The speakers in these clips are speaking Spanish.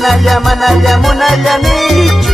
Manaya, manaya, munaya nichu,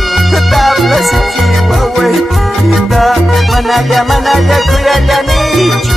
tabla siki guaguaitita. Manaya, manaya, kuyaya nichu,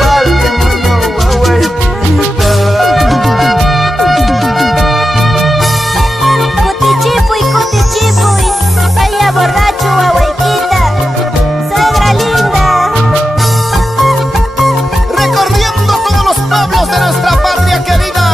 dalke muno guaguaitita. Cutichipuy, cutichipuy Vaya borracho, abuelita. Suegra linda. Recorriendo todos los pueblos de nuestra patria querida.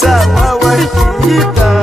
sawa waita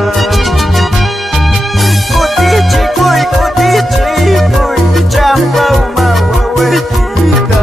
kutichi koi kutichi koi chamba umawa waita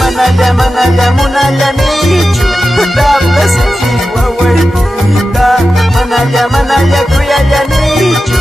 manada manada munada michu tabla sitiwa waita manada manada kuyada michu